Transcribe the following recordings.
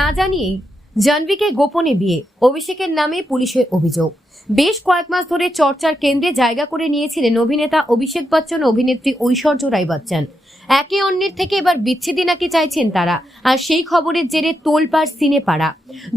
না জানিয়েই জাহ্নবীকে গোপনে বিয়ে, অভিষেকের নামে পুলিশের অভিযোগ। বেশ কয়েক মাস ধরে চর্চার কেন্দ্রে জায়গা করে নিয়েছিলেন অভিনেতা অভিষেক বচ্চন অভিনেত্রী ঐশ্বর্য রায় বচ্চন। একে অন্যের থেকে এবার বিচ্ছেদই নাকি চাইছেন তারা, আর সেই খবরের জেরে তোলপাড় সিনে পাড়া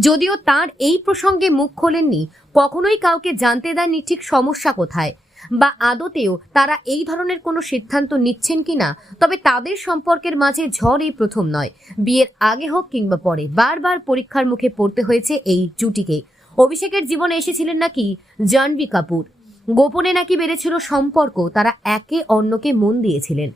যদিও তার এই প্রসঙ্গে মুখ খোলেননি, কখনোই কাউকে জানতে দেননি ঠিক সমস্যা কোথায়। বা আদতেও তারা এই ধরনের কোনো সিদ্ধান্ত নিচ্ছেন কিনা? তবে তাদের সম্পর্কের মাঝে ঝড় এই প্রথম নয়। বিয়ের আগে হোক কিংবা পরে, বারবার পরীক্ষার মুখে পড়তে হয়েছে এই জুটিকে। অভিষেকের জীবনে এসেছিলেন নাকি জাহ্নবী কাপুর? গোপনে নাকি বেড়েছিল সম্পর্ক, তারা একে অন্যকে মন দিয়েছিলেন।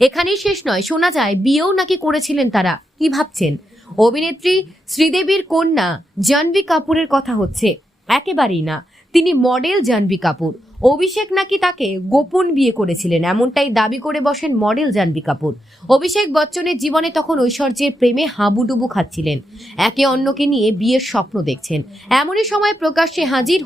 এখানেই শেষ নয়, শোনা যায়, বিয়েও নাকি করেছিলেন তারা, কি ভাবছেন? অভিনেত্রী শ্রীদেবীর কন্যা জাহ্নবী কাপুরের কথা হচ্ছে, একেবারেই না। তিনি মডেল জাহ্নবী কাপুর। অভিষেক নাকি তাকে গোপন বিয়ে করেছিলেন? এমনটাই দাবি করে বসেন মডেল জানবি কাপুর। অভিষেক বচ্চনের জীবনে তখন ঐশ্বর্যের প্রেমে হাবুডুবু খাচ্ছিলেন। একে অন্যকে নিয়ে বিয়ের স্বপ্ন দেখছেন। এমনই সময় প্রকাশ্যে হাজির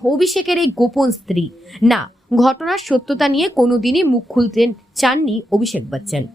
অভিষেকের এই গোপন স্ত্রী। না, ঘটনার সত্যতা নিয়ে কোনোদিনই মুখ খুলতেন চাননি অভিষেক বচ্চন।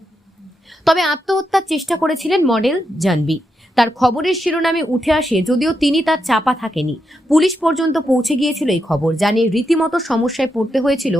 তবে আত্মহত্যার চেষ্টা করেছিলেন মডেল জাহ্নবী। তার খবরের শিরোনামে উঠে আসে, যদিও তিনি তার চাপা থাকেনি। পুলিশ পর্যন্ত পৌঁছে গিয়েছিল এই খবর জানিয়ে রীতিমতো সমস্যায় পড়তে হয়েছিল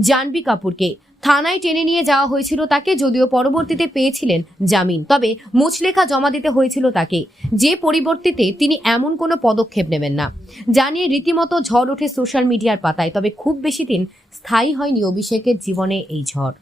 জাহ্নবী কাপুরকে। থানায় টেনে নিয়ে যাওয়া হয়েছিল তাকে, যদিও পরবর্তীতে পেয়েছিলেন জামিন। তবে মুচলেখা জমা দিতে হয়েছিল তাকে। যে পরিবর্তিতে তিনি এমন কোনো পদক্ষেপ নেবেন না। জানিয়ে রীতিমতো ঝড় ওঠে সোশ্যাল মিডিয়ার পাতায়, তবে খুব বেশি দিন স্থায়ী হয়নি অভিষেকের জীবনে এই ঝড়।